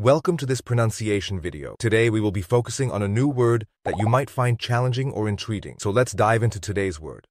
Welcome to this pronunciation video. Today we will be focusing on a new word that you might find challenging or intriguing. So let's dive into today's word,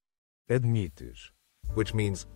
admites, which means,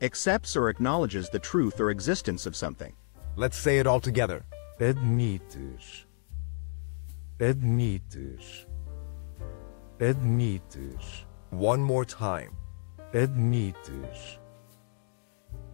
accepts or acknowledges the truth or existence of something. let's say it all together. admites, admites, admites, One more time. admites,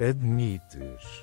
admites,